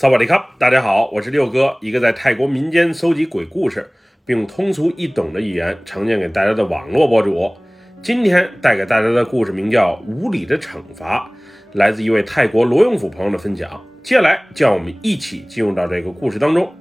萨瓦迪卡，大家好，我是六哥，一个在泰国民间搜集鬼故事，并通俗易懂的语言呈现给大家的网络博主。今天带给大家的故事名叫《无理的惩罚》，来自一位泰国罗永府朋友的分享。接下来，让我们一起进入到这个故事当中。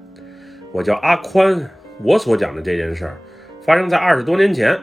我叫阿宽，我所讲的这件事儿发生在二十多年前。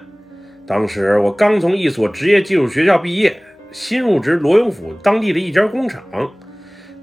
当时我刚从一所职业技术学校毕业，新入职罗永府当地的一家工厂。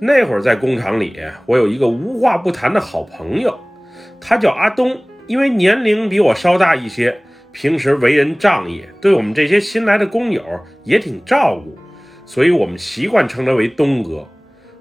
那会儿在工厂里，我有一个无话不谈的好朋友，他叫阿东，因为年龄比我稍大一些，平时为人仗义，对我们这些新来的工友也挺照顾，所以我们习惯称他为东哥。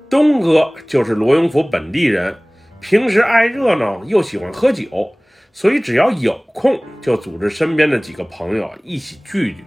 东哥就是罗永府本地人，平时爱热闹又喜欢喝酒，所以只要有空就组织身边的几个朋友一起聚聚。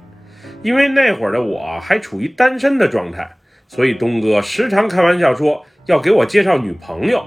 因为那会儿的我还处于单身的状态。所以东哥时常开玩笑说要给我介绍女朋友。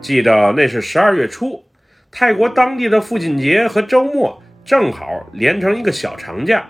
记得那是十二月初，泰国当地的父亲节和周末正好连成一个小长假。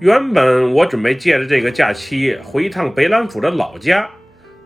原本我准备借着这个假期回一趟北兰府的老家，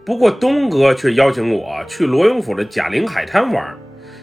不过东哥却邀请我去罗永府的贾玲海滩玩，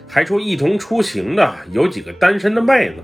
还说一同出行的有几个单身的妹子，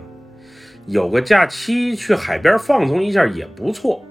有个假期去海边放松一下也不错。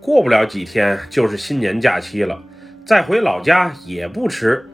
过不了几天就是新年假期了，再回老家也不迟。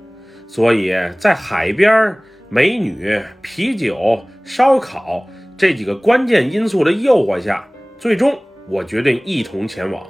所以在海边、美女、啤酒、烧烤这几个关键因素的诱惑下，最终我决定一同前往。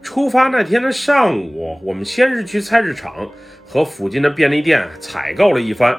出发那天的上午，我们先是去菜市场和附近的便利店采购了一番，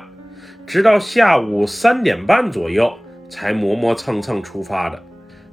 直到下午三点半左右才磨磨蹭蹭出发的。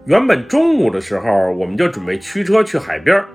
原本中午的时候，我们就准备驱车去海边儿，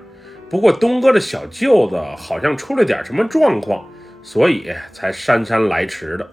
不过东哥的小舅子好像出了点什么状况，所以才姗姗来迟的。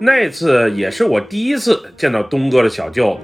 那次也是我第一次见到东哥的小舅子，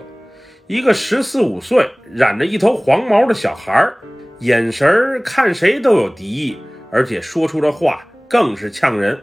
一个十四五岁、染着一头黄毛的小孩儿，眼神儿看谁都有敌意，而且说出的话更是呛人。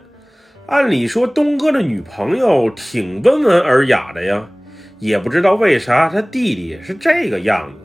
按理说，东哥的女朋友挺温文尔雅的呀。也不知道为啥他弟弟是这个样子。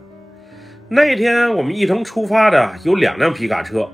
那天我们一同出发的有两辆皮卡车，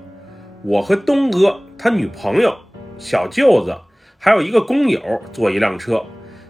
我和东哥、他女朋友、小舅子，还有一个工友坐一辆车。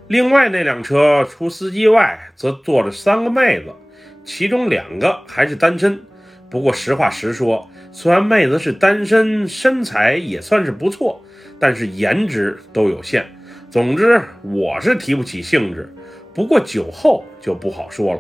另外那辆车除司机外，则坐着三个妹子，其中两个还是单身。不过实话实说，虽然妹子是单身，身材也算是不错，但是颜值都有限。总之，我是提不起兴致。不过酒后就不好说了。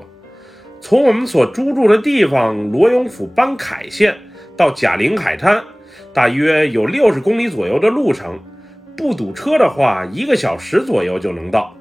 从我们所租住的地方罗永府班凯县到贾陵海滩，大约有六十公里左右的路程。不堵车的话，一个小时左右就能到。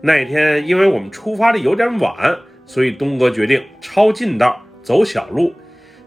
那天因为我们出发的有点晚，所以东哥决定抄近道走小路，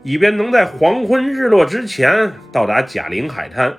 以便能在黄昏日落之前到达贾陵海滩。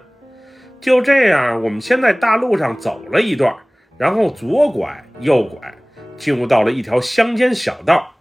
就这样，我们先在大路上走了一段，然后左拐右拐。进入到了一条乡间小道，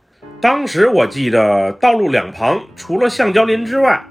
当时我记得道路两旁除了橡胶林之外，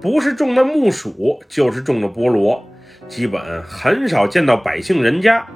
不是种的木薯，就是种的菠萝，基本很少见到百姓人家。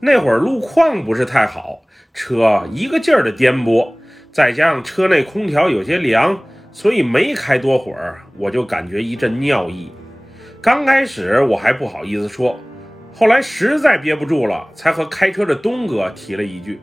那会儿路况不是太好，车一个劲儿的颠簸，再加上车内空调有些凉，所以没开多会儿，我就感觉一阵尿意。刚开始我还不好意思说，后来实在憋不住了，才和开车的东哥提了一句。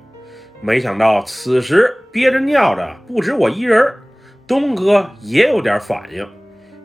没想到此时憋着尿的不止我一人，东哥也有点反应。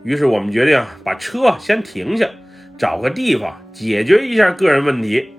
于是我们决定把车先停下，找个地方解决一下个人问题。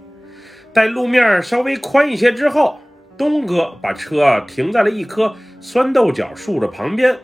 待路面稍微宽一些之后，东哥把车停在了一棵酸豆角树的旁边。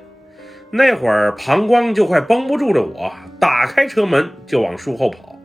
那会儿膀胱就快绷不住的我，打开车门就往树后跑，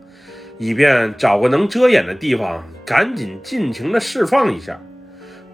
以便找个能遮掩的地方，赶紧尽情的释放一下。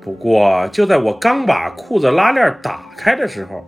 不过，就在我刚把裤子拉链打开的时候，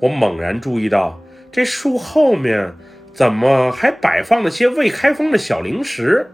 我猛然注意到这树后面怎么还摆放了些未开封的小零食，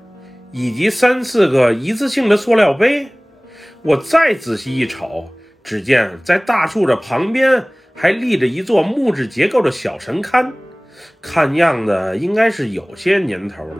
以及三四个一次性的塑料杯。我再仔细一瞅，只见在大树的旁边还立着一座木质结构的小神龛，看样子应该是有些年头了。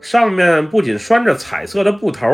上面不仅拴着彩色的布头。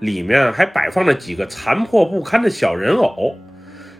里面还摆放着几个残破不堪的小人偶，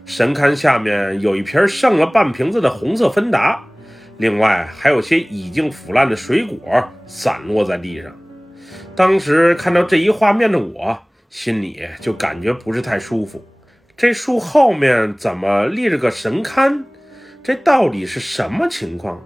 神龛下面有一瓶剩了半瓶子的红色芬达，另外还有些已经腐烂的水果散落在地上。当时看到这一画面的我，心里就感觉不是太舒服。这树后面怎么立着个神龛？这到底是什么情况？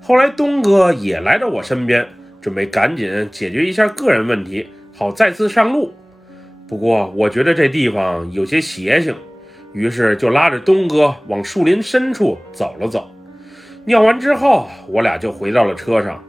后来东哥也来到我身边，准备赶紧解决一下个人问题，好再次上路。不过我觉得这地方有些邪性，于是就拉着东哥往树林深处走了走。尿完之后，我俩就回到了车上。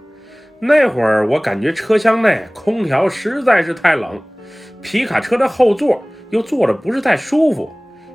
那会儿我感觉车厢内空调实在是太冷，皮卡车的后座又坐着不是太舒服，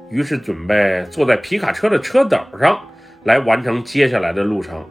于是准备坐在皮卡车的车斗上来完成接下来的路程。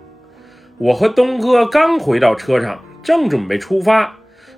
我和东哥刚回到车上，正准备出发，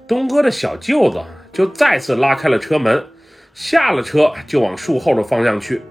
东哥的小舅子就再次拉开了车门，下了车就往树后的方向去，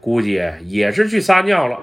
估计也是去撒尿了。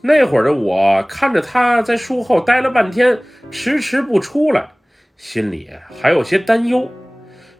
那会儿的我看着他在树后待了半天，迟迟不出来，心里还有些担忧。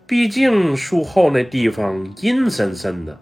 毕竟树后那地方阴森森的，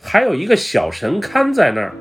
还有一个小神龛在那儿，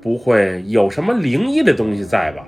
不会有什么灵异的东西在吧？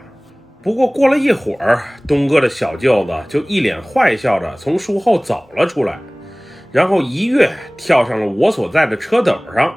不过过了一会儿，东哥的小舅子就一脸坏笑着从树后走了出来，然后一跃跳上了我所在的车斗上。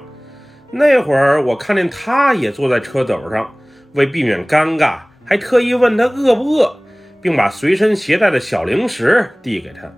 那会儿我看见他也坐在车斗上。为避免尴尬，还特意问他饿不饿，并把随身携带的小零食递给他。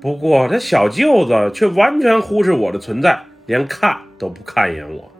不过他小舅子却完全忽视我的存在，连看都不看一眼我。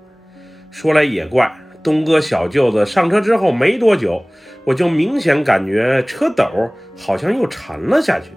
说来也怪，东哥小舅子上车之后没多久，我就明显感觉车斗好像又沉了下去，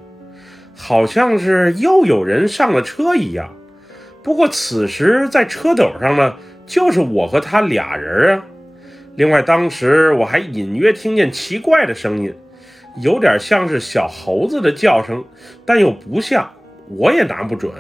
好像是又有人上了车一样。不过此时在车斗上呢，就是我和他俩人啊。另外，当时我还隐约听见奇怪的声音，有点像是小猴子的叫声，但又不像，我也拿不准。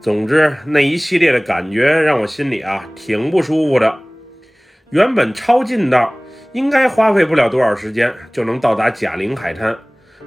总之，那一系列的感觉让我心里啊挺不舒服的。原本超近道，应该花费不了多少时间就能到达贾陵海滩。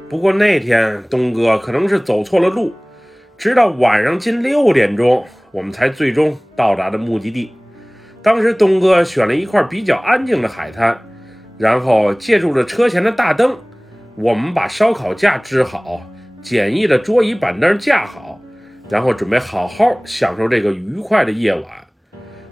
不过那天东哥可能是走错了路，直到晚上近六点钟，我们才最终到达的目的地。当时东哥选了一块比较安静的海滩，然后借助着车前的大灯，我们把烧烤架支好，简易的桌椅板凳架好，然后准备好好享受这个愉快的夜晚。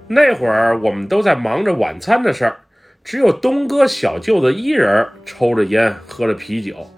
那会儿我们都在忙着晚餐的事儿，只有东哥小舅子一人抽着烟，喝着啤酒，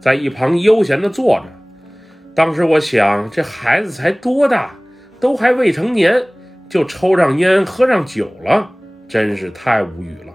在一旁悠闲地坐着。当时我想，这孩子才多大，都还未成年。就抽上烟，喝上酒了，真是太无语了。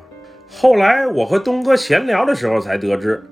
后来我和东哥闲聊的时候才得知，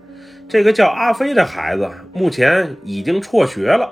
这个叫阿飞的孩子目前已经辍学了。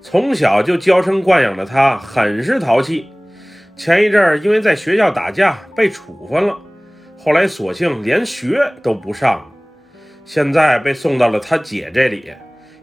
从小就娇生惯养的他很是淘气，前一阵儿因为在学校打架被处分了，后来索性连学都不上了。现在被送到了他姐这里，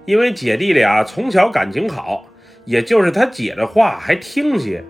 因为姐弟俩从小感情好，也就是他姐的话还听些。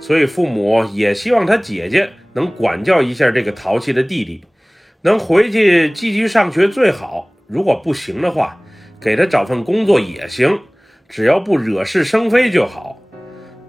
所以父母也希望他姐姐能管教一下这个淘气的弟弟，能回去继续上学最好。如果不行的话，给他找份工作也行，只要不惹是生非就好。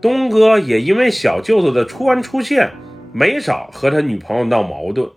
东哥也因为小舅子的突然出现，没少和他女朋友闹矛盾。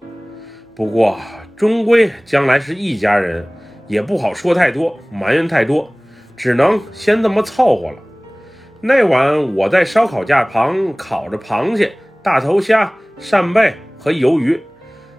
不过终归将来是一家人，也不好说太多，埋怨太多，只能先这么凑合了。那晚我在烧烤架旁烤着螃蟹、大头虾、扇贝和鱿鱼，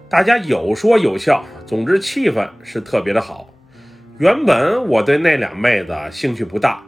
大家有说有笑，总之气氛是特别的好。原本我对那俩妹子兴趣不大，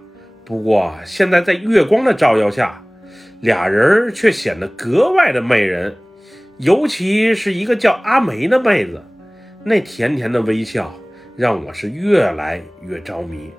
不过现在在月光的照耀下，俩人却显得格外的媚人。尤其是一个叫阿梅的妹子，那甜甜的微笑让我是越来越着迷。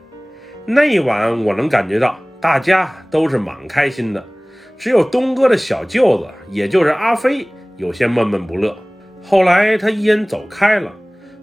那一晚我能感觉到。大家都是蛮开心的，只有东哥的小舅子，也就是阿飞，有些闷闷不乐。后来他一人走开了，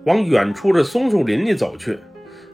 往远处的松树林里走去。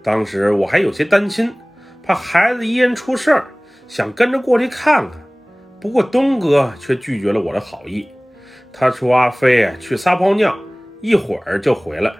当时我还有些担心，怕孩子一人出事儿，想跟着过去看看。不过东哥却拒绝了我的好意，他说：“阿飞去撒泡尿，一会儿就回来，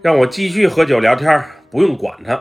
让我继续喝酒聊天，不用管他。”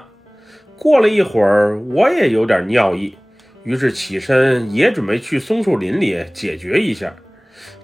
过了一会儿，我也有点尿意。于是起身也准备去松树林里解决一下。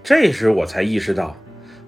这时我才意识到，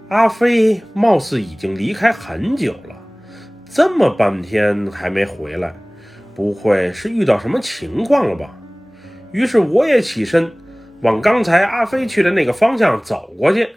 阿飞貌似已经离开很久了，这么半天还没回来，不会是遇到什么情况了吧？于是我也起身，往刚才阿飞去的那个方向走过去。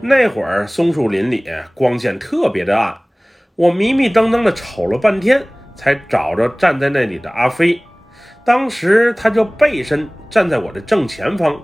那会儿松树林里光线特别的暗，我迷迷瞪瞪的瞅了半天，才找着站在那里的阿飞。当时他就背身站在我的正前方，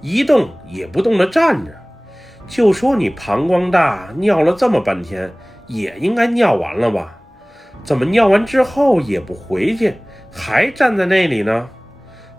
一动也不动的站着。就说你膀胱大，尿了这么半天，也应该尿完了吧？怎么尿完之后也不回去，还站在那里呢？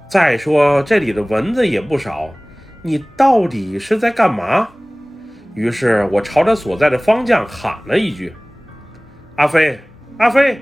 再说这里的蚊子也不少，你到底是在干嘛？于是我朝他所在的方向喊了一句：“阿飞，阿飞，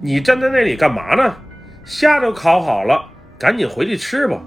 你站在那里干嘛呢？虾都烤好了，赶紧回去吃吧。”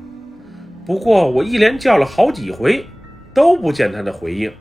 不过我一连叫了好几回，都不见他的回应，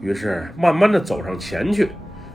于是慢慢的走上前去，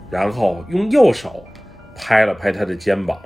然后用右手拍了拍他的肩膀。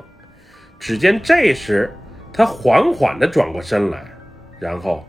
只见这时他缓缓地转过身来，然后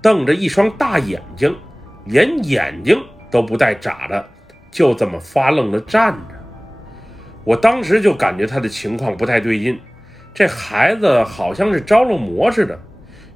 瞪着一双大眼睛，连眼睛。都不带眨的，就这么发愣的站着。我当时就感觉他的情况不太对劲，这孩子好像是着了魔似的。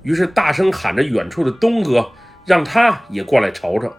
于是大声喊着远处的东哥，让他也过来瞅瞅。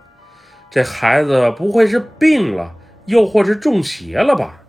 这孩子不会是病了，又或是中邪了吧？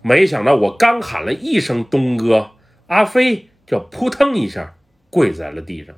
没想到我刚喊了一声“东哥”，阿飞就扑腾一下跪在了地上。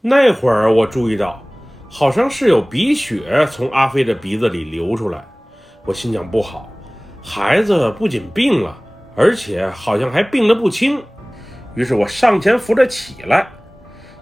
那会儿我注意到。好像是有鼻血从阿飞的鼻子里流出来，我心想不好，孩子不仅病了，而且好像还病得不轻。于是我上前扶他起来。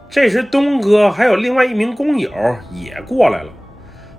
这时东哥还有另外一名工友也过来了，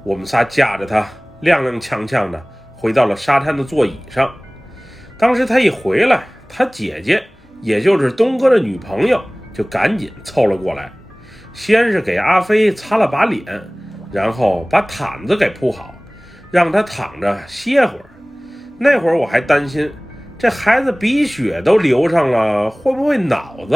我们仨架着他踉踉跄跄的回到了沙滩的座椅上。当时他一回来，他姐姐也就是东哥的女朋友就赶紧凑了过来。先是给阿飞擦了把脸，然后把毯子给铺好，让他躺着歇会儿。那会儿我还担心这孩子鼻血都流上了，会不会脑子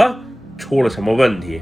出了什么问题？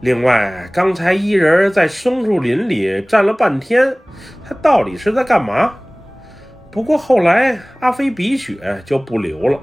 另外，刚才一人在松树林里站了半天，他到底是在干嘛？不过后来阿飞鼻血就不流了，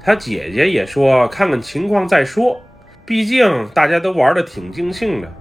他姐姐也说看看情况再说。毕竟大家都玩的挺尽兴的，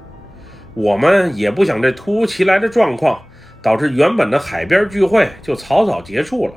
我们也不想这突如其来的状况导致原本的海边聚会就草草结束了。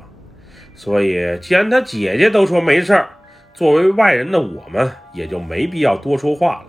所以，既然他姐姐都说没事儿，作为外人的我们也就没必要多说话了。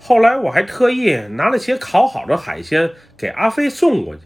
后来我还特意拿了些烤好的海鲜给阿飞送过去，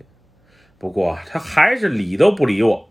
不过他还是理都不理我。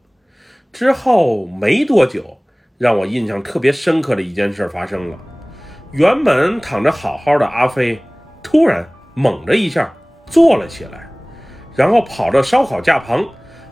之后没多久，让我印象特别深刻的一件事发生了。原本躺着好好的阿飞，突然猛的一下坐了起来，然后跑到烧烤架旁，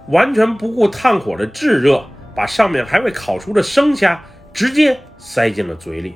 完全不顾炭火的炙热，把上面还未烤熟的生虾直接塞进了嘴里，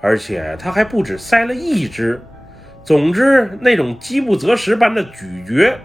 而且他还不止塞了一只。总之，那种饥不择食般的咀嚼，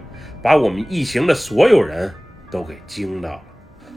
把我们一行的所有人都给惊到了。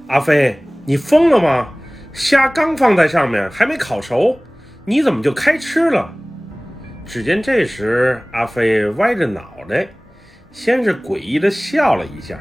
阿飞，你疯了吗？虾刚放在上面，还没烤熟。你怎么就开吃了？只见这时阿飞歪着脑袋，先是诡异的笑了一下，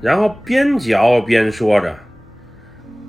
然后边嚼边说着：“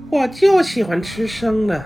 我就喜欢吃生的，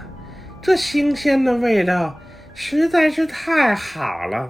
这新鲜的味道实在是太好了。”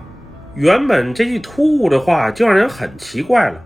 原本这句突兀的话就让人很奇怪了，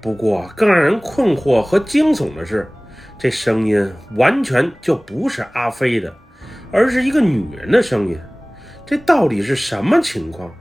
不过更让人困惑和惊悚的是，这声音完全就不是阿飞的。而是一个女人的声音，这到底是什么情况？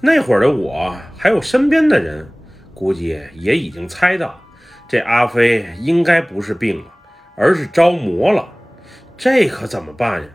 那会儿的我还有身边的人，估计也已经猜到，这阿飞应该不是病了，而是着魔了。这可怎么办呀？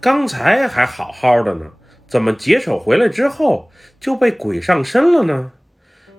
刚才还好好的呢，怎么解手回来之后就被鬼上身了呢？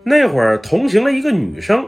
那会儿同行了一个女生，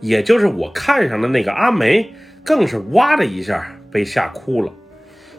也就是我看上的那个阿梅，更是哇的一下被吓哭了。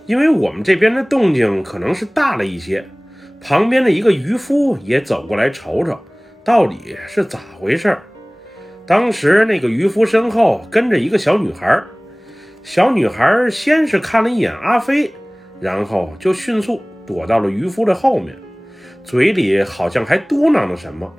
因为我们这边的动静可能是大了一些，旁边的一个渔夫也走过来瞅瞅，到底是咋回事儿。当时那个渔夫身后跟着一个小女孩，小女孩先是看了一眼阿飞，然后就迅速躲到了渔夫的后面，嘴里好像还嘟囔着什么。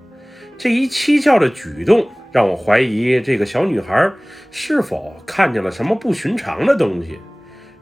这一蹊跷的举动，让我怀疑这个小女孩是否看见了什么不寻常的东西。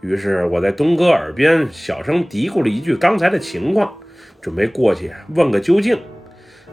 于是我在东哥耳边小声嘀咕了一句刚才的情况，准备过去问个究竟。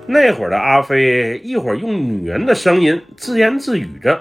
那会儿的阿飞，一会儿用女人的声音自言自语着，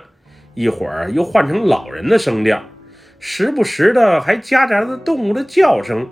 一会儿又换成老人的声调，时不时的还夹杂着动物的叫声，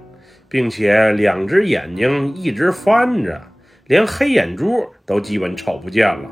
并且两只眼睛一直翻着，连黑眼珠都基本瞅不见了，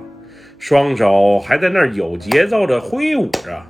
双手还在那儿有节奏的挥舞着，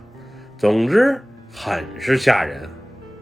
总之很是吓人。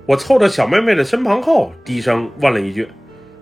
我凑到小妹妹的身旁后，低声问了一句：“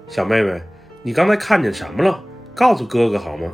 小妹妹，你刚才看见什么了？告诉哥哥好吗？”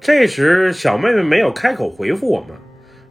这时，小妹妹没有开口回复我们，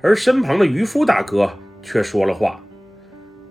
而身旁的渔夫大哥却说了话：“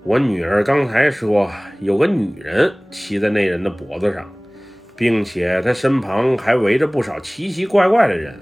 我女儿刚才说，有个女人骑在那人的脖子上，并且她身旁还围着不少奇奇怪怪的人，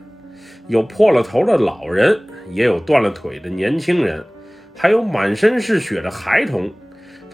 有破了头的老人，也有断了腿的年轻人，还有满身是血的孩童。”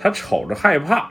他瞅着害怕，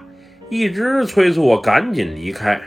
一直催促我赶紧离开。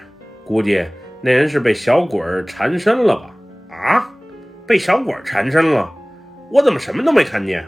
估计那人是被小鬼缠身了吧？啊，被小鬼缠身了？我怎么什么都没看见？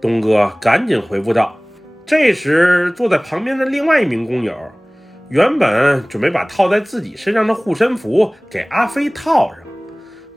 东哥赶紧回复道。这时，坐在旁边的另外一名工友，原本准备把套在自己身上的护身符给阿飞套上，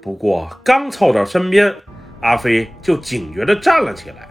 不过刚凑到身边，阿飞就警觉地站了起来，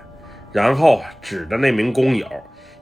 然后指着那名工友。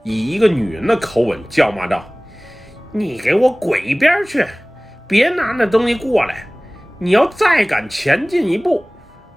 以一个女人的口吻叫骂道：“你给我滚一边去！别拿那东西过来！你要再敢前进一步，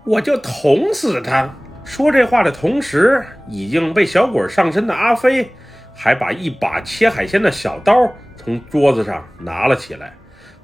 我就捅死他！”说这话的同时，已经被小鬼上身的阿飞还把一把切海鲜的小刀从桌子上拿了起来，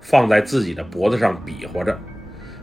放在自己的脖子上比划着。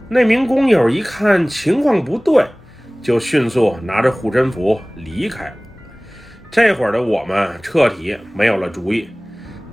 那名工友一看情况不对，就迅速拿着护身符离开了。这会儿的我们彻底没有了主意。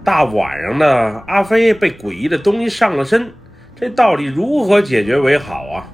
大晚上的，阿飞被诡异的东西上了身，这到底如何解决为好啊？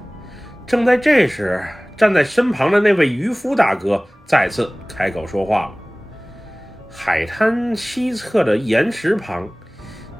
正在这时，站在身旁的那位渔夫大哥再次开口说话了：“海滩西侧的岩石旁，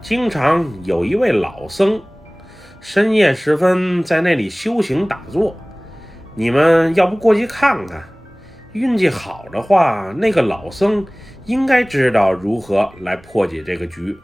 经常有一位老僧，深夜时分在那里修行打坐。你们要不过去看看？”运气好的话，那个老僧应该知道如何来破解这个局。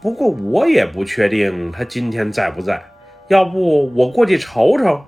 不过我也不确定他今天在不在。要不我过去瞅瞅？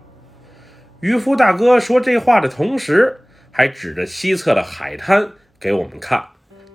渔夫大哥说这话的同时，还指着西侧的海滩给我们看。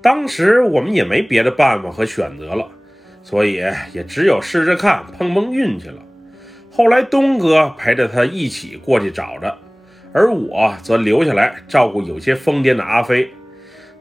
当时我们也没别的办法和选择了，所以也只有试着看，碰碰运气了。后来东哥陪着他一起过去找着。而我则留下来照顾有些疯癫的阿飞。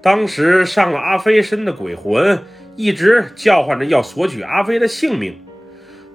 当时上了阿飞身的鬼魂一直叫唤着要索取阿飞的性命。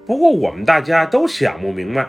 不过我们大家都想不明白，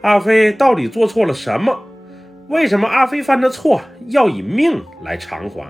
阿飞到底做错了什么？为什么阿飞犯的错要以命来偿还？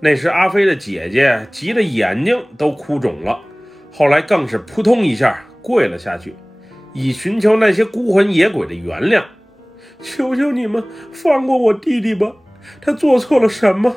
那时阿飞的姐姐急得眼睛都哭肿了，后来更是扑通一下跪了下去，以寻求那些孤魂野鬼的原谅。求求你们放过我弟弟吧，他做错了什么？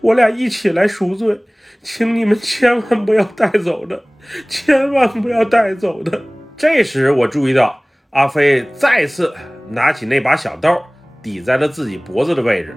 我俩一起来赎罪，请你们千万不要带走的，千万不要带走的。这时我注意到阿飞再次拿起那把小刀抵在了自己脖子的位置，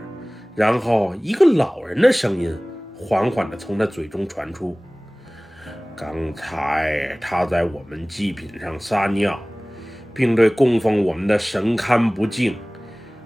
然后一个老人的声音缓缓地从他嘴中传出：“刚才他在我们祭品上撒尿。”并对供奉我们的神龛不敬，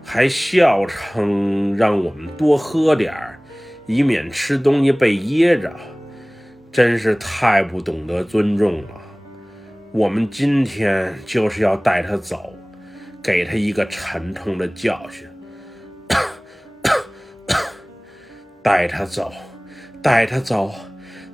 还笑称让我们多喝点儿，以免吃东西被噎着，真是太不懂得尊重了。我们今天就是要带他走，给他一个沉痛的教训。带他走，带他走，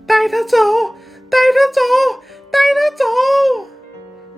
带他走，带他走，带他走。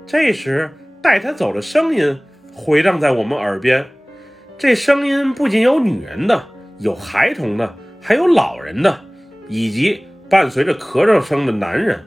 这时。带他走的声音回荡在我们耳边，这声音不仅有女人的，有孩童的，还有老人的，以及伴随着咳嗽声的男人。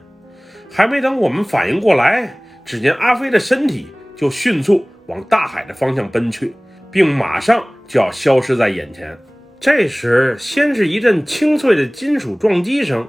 还没等我们反应过来，只见阿飞的身体就迅速往大海的方向奔去，并马上就要消失在眼前。这时，先是一阵清脆的金属撞击声，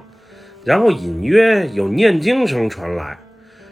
然后隐约有念经声传来，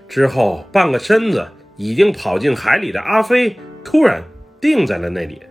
之后半个身子。已经跑进海里的阿飞突然定在了那里。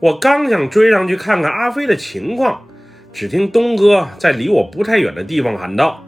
我刚想追上去看看阿飞的情况，只听东哥在离我不太远的地方喊道：“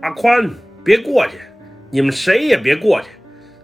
阿宽，别过去！你们谁也别过去，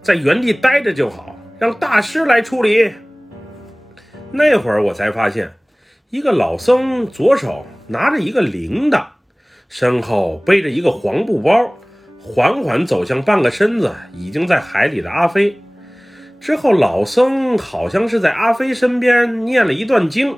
在原地待着就好，让大师来处理。”那会儿我才发现，一个老僧左手拿着一个铃铛，身后背着一个黄布包，缓缓走向半个身子已经在海里的阿飞。之后，老僧好像是在阿飞身边念了一段经，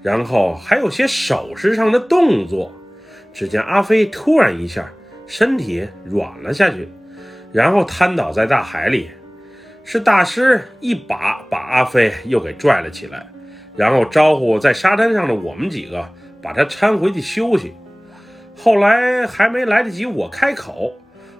然后还有些手势上的动作。只见阿飞突然一下身体软了下去，然后瘫倒在大海里。是大师一把把阿飞又给拽了起来，然后招呼在沙滩上的我们几个把他搀回去休息。后来还没来得及我开口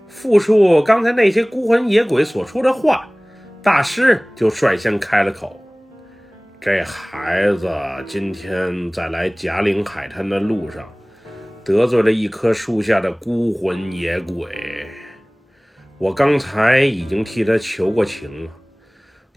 复述刚才那些孤魂野鬼所说的话。大师就率先开了口：“这孩子今天在来贾岭海滩的路上，得罪了一棵树下的孤魂野鬼。我刚才已经替他求过情了，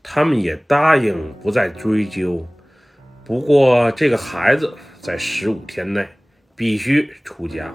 他们也答应不再追究。不过这个孩子在十五天内必须出家，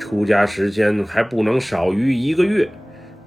出家时间还不能少于一个月。”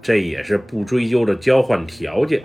这也是不追究的交换条件，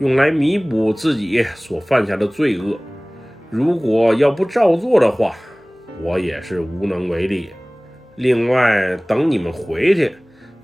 用来弥补自己所犯下的罪恶。如果要不照做的话，我也是无能为力。另外，等你们回去，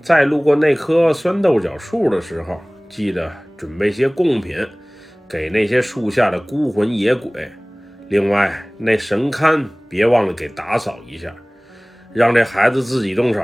再路过那棵酸豆角树的时候，记得准备些贡品，给那些树下的孤魂野鬼。另外，那神龛别忘了给打扫一下，让这孩子自己动手，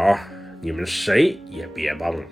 你们谁也别帮忙。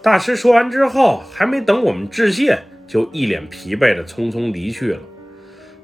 大师说完之后，还没等我们致谢，就一脸疲惫的匆匆离去了。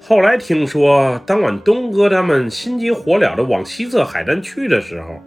后来听说，当晚东哥他们心急火燎的往西侧海滩去的时候，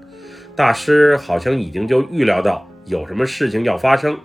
大师好像已经就预料到有什么事情要发生，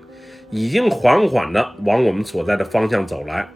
已经缓缓的往我们所在的方向走来，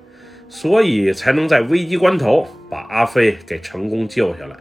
所以才能在危急关头把阿飞给成功救下来。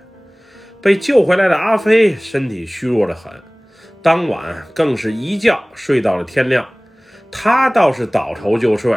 被救回来的阿飞身体虚弱的很。当晚更是一觉睡到了天亮，他倒是倒头就睡，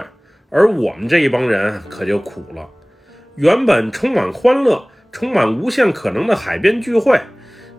而我们这一帮人可就苦了。原本充满欢乐、充满无限可能的海边聚会，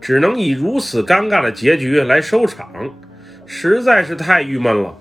只能以如此尴尬的结局来收场，实在是太郁闷了。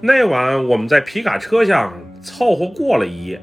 那晚我们在皮卡车上凑合过了一夜，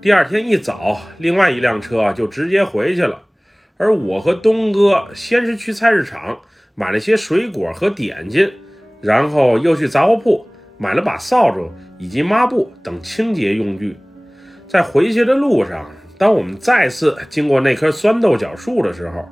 第二天一早，另外一辆车就直接回去了，而我和东哥先是去菜市场。买了些水果和点心，然后又去杂货铺买了把扫帚以及抹布等清洁用具。在回去的路上，当我们再次经过那棵酸豆角树的时候，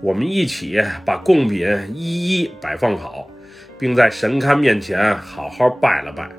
我们一起把贡品一一摆放好，并在神龛面前好好拜了拜。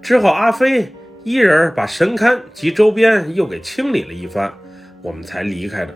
之后，阿飞一人把神龛及周边又给清理了一番，我们才离开的。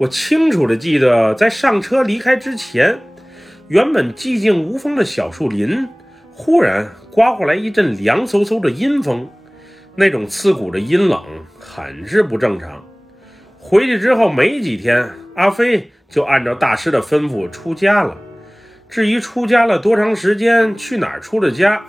我清楚的记得，在上车离开之前。原本寂静无风的小树林，忽然刮过来一阵凉飕飕的阴风，那种刺骨的阴冷很是不正常。回去之后没几天，阿飞就按照大师的吩咐出家了。至于出家了多长时间，去哪儿出的家，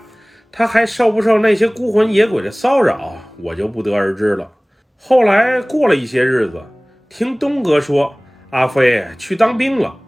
他还受不受那些孤魂野鬼的骚扰，我就不得而知了。后来过了一些日子，听东哥说，阿飞去当兵了。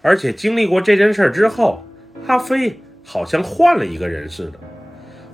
而且经历过这件事之后，阿飞好像换了一个人似的，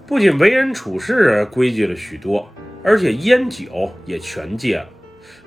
不仅为人处事规矩了许多，而且烟酒也全戒了。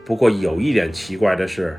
不过有一点奇怪的是，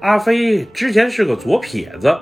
阿飞之前是个左撇子，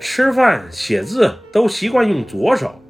吃饭写字都习惯用左手，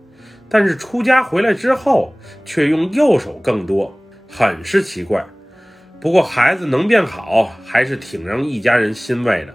但是出家回来之后却用右手更多，很是奇怪。不过孩子能变好，还是挺让一家人欣慰的。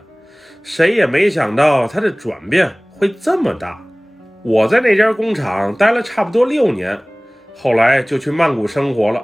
谁也没想到他的转变会这么大。我在那家工厂待了差不多六年，后来就去曼谷生活了。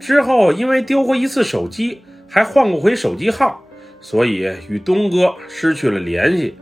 之后因为丢过一次手机，还换过回手机号，所以与东哥失去了联系。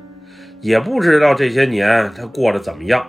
也不知道这些年他过得怎么样。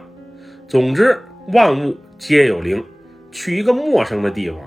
总之，万物皆有灵。去一个陌生的地方，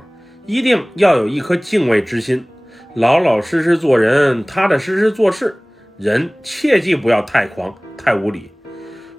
一定要有一颗敬畏之心，老老实实做人，踏踏实实做事。人切记不要太狂、太无理。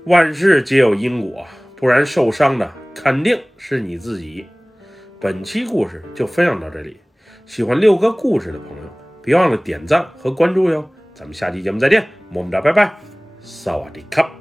万事皆有因果，不然受伤的肯定是你自己。本期故事就分享到这里。喜欢六哥故事的朋友，别忘了点赞和关注哟。咱们下期节目再见，么么哒，拜拜，萨瓦迪卡。